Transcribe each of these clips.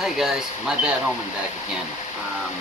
Hey guys, my bad omen back again. Um,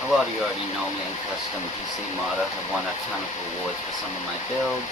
a lot of you already know me in custom PC modder. I've won a ton of awards for some of my builds.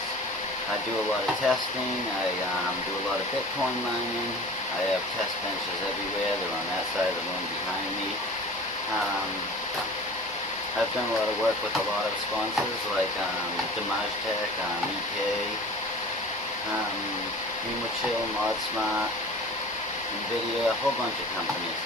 I do a lot of testing. I um, do a lot of Bitcoin mining. I have test benches everywhere. They're on that side of the room behind me. Um, I've done a lot of work with a lot of sponsors like um, Dimastech, um, EK, um, Chill, ModSmart, NVIDIA, a whole bunch of companies.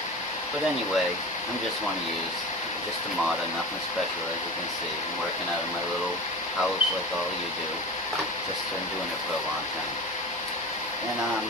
But anyway, I'm just one to use, just a modder, nothing special as you can see. I'm working out of my little house like all you do. Just been doing it for a long time. And um,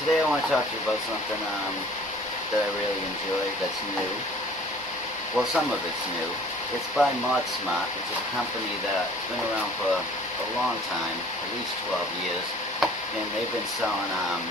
today I want to talk to you about something um, that I really enjoy that's new. Well, some of it's new. It's by ModSmart, which is a company that's been around for a long time, at least 12 years, and they've been selling um,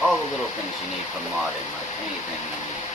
all the little things you need for modding, like anything you need.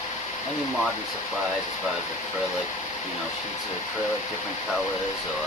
Any modding supplies as far as acrylic, you know, sheets of acrylic, different colors, or,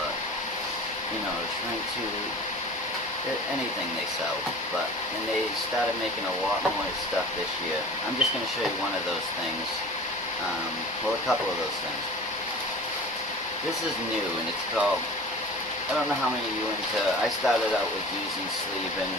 you know, shrink to anything they sell. But, and they started making a lot more stuff this year. I'm just going to show you one of those things, um, well, a couple of those things. This is new, and it's called, I don't know how many of you into, I started out with using sleeving,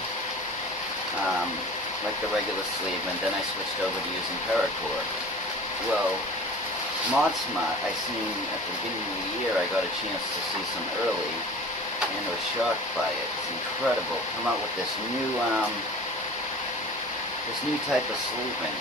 um, like the regular sleeve, and then I switched over to using paracord. Well, ModSmart, I seen at the beginning of the year, I got a chance to see some early, and was shocked by it. It's incredible. Come out with this new, um, this new type of sleeving,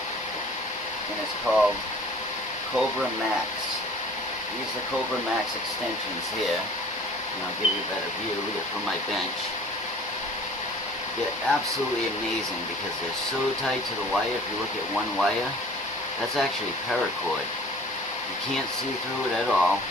and it's called Kobra Max. These are Kobra Max extensions here, and I'll give you a better view here from my bench. They're absolutely amazing because they're so tight to the wire. If you look at one wire, that's actually paracord. You can't see through it at all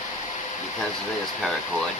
because it is paracord,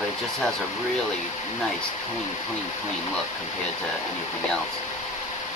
but it just has a really nice, clean, clean, clean look compared to anything else.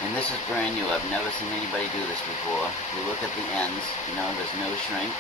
And this is brand new. I've never seen anybody do this before. If you look at the ends, you know, there's no shrink.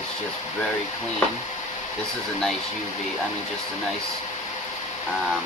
It's just very clean. This is a nice UV, I mean, just a nice um,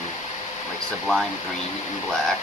like Sublime Green and Black.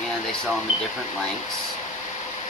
And they sell them in different lengths.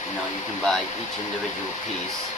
You know, you can buy each individual piece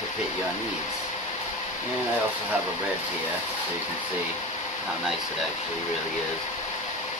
to fit your needs. And I also have a red here, so you can see how nice it actually really is.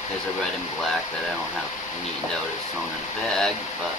There's a red and black that I don't have neatened out, it's thrown in a bag, but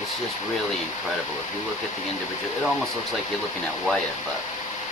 it's just really incredible. If you look at the individual, it almost looks like you're looking at wire, but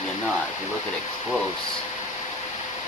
you're not. If you look at it close,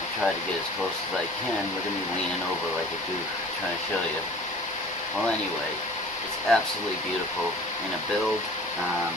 I'll try to get as close as I can. Look at me leaning over like a goof, trying to show you. Well, anyway, it's absolutely beautiful in a build. Um,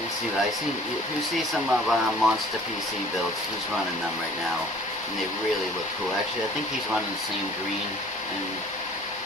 you see I see. If you see some of uh, Monster PC builds, he's running them right now, and they really look cool. Actually, I think he's running the same green and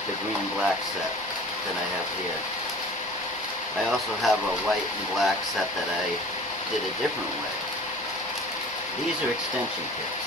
the green and black set that I have here. I also have a white and black set that I did a different way. These are extension kits.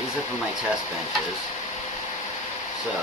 These are for my test benches. So,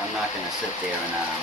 I'm not going to sit there and um,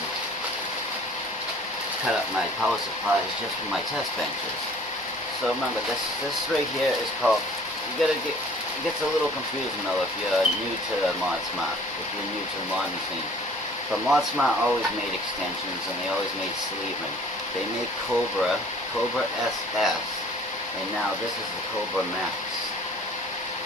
cut up my power supplies just for my test benches. So remember, this this right here is called, you gotta get, it gets a little confusing though if you're new to ModSmart, if you're new to the modern scene. But ModSmart always made extensions and they always made sleeving. They make Kobra, Kobra SS, and now this is the Kobra Max.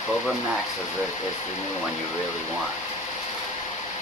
Kobra Max is the, is the new one you really want.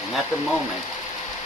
And at the moment,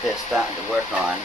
they're starting to work on,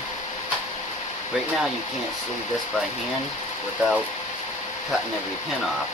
right now you can't sleeve this by hand without cutting every pin off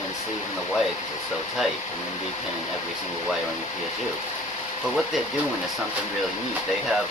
and sleeving the wire because it's so tight and then depinning every single wire on your PSU. But what they're doing is something really neat. They have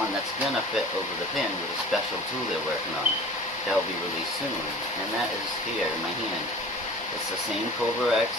one that's going to fit over the pin with a special tool they're working on. That'll be released soon. And that is here in my hand. It's the same Kobra X.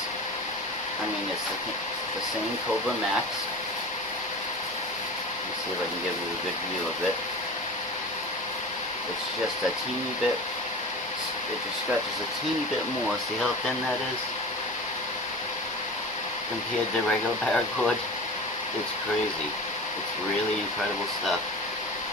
I mean, it's the, the same Kobra Max. Let me see if I can give you a good view of it. It's just a teeny bit, it just stretches a teeny bit more. See how thin that is? Compared to regular paracord. It's crazy. It's really incredible stuff.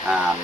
Um,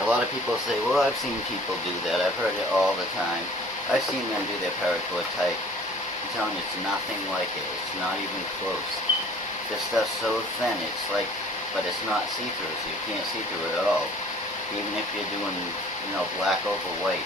a lot of people say, well, I've seen people do that. I've heard it all the time. I've seen them do their paracord tight. I'm telling you, it's nothing like it. It's not even close. This stuff's so thin, it's like, but it's not see-through, so you can't see through it at all. Even if you're doing, you know, black over white,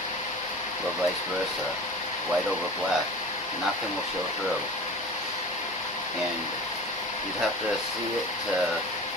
or vice versa, white over black, nothing will show through. And you'd have to see it to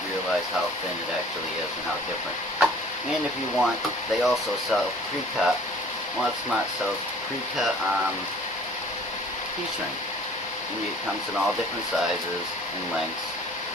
realize how thin it actually is and how different. And if you want, they also sell pre-cut. Not sells pre-cut um, shrink. And it comes in all different sizes and lengths.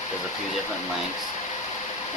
There's a few different lengths,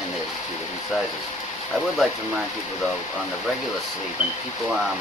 and there's a few different sizes. I would like to remind people though, on the regular sleeve, and people, um,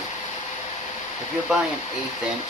if you're buying an eighth inch,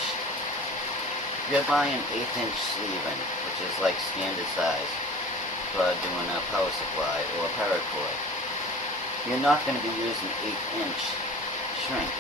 if you're buying eighth inch sleeving, which is like standard size for doing a power supply or a paracord, you're not going to be using eighth inch shrink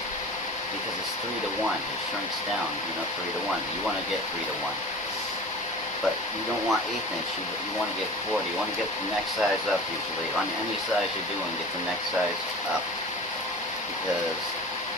because it's three to one. It shrinks down, you know, three to one. You want to get three to one. But you don't want eighth inch, you, you want to get quarter. You want to get the next size up usually. On any size you're doing, get the next size up. Because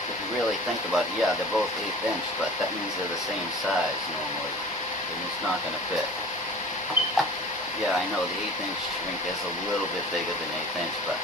if you really think about it, yeah, they're both eighth inch, but that means they're the same size normally. And it's not going to fit. Yeah, I know the eighth inch shrink is a little bit bigger than eighth inch, but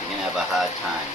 you're going to have a hard time.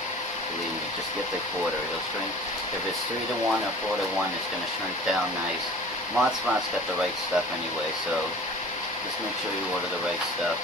Believe me, just get the quarter. It'll shrink. If it's 3 to 1 or 4 to 1, it's going to shrink down nice. Mod Smart's got the right stuff anyway, so just make sure you order the right stuff.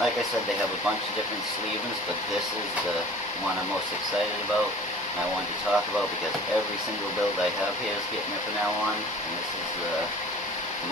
Like I said, they have a bunch of different sleevings, but this is the one I'm most excited about. I wanted to talk about because every single build I have here is getting it from now on. And this is the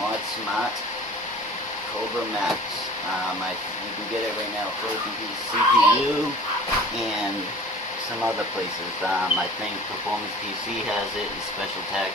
Mod Smart Kobra Max. Um, I, you can get it right now Frozen CPU and some other places. Um, I think Performance PC has it and Special Tech.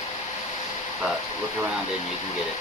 But look around and you can get it.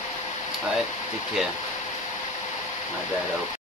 Alright, take care. My bad out.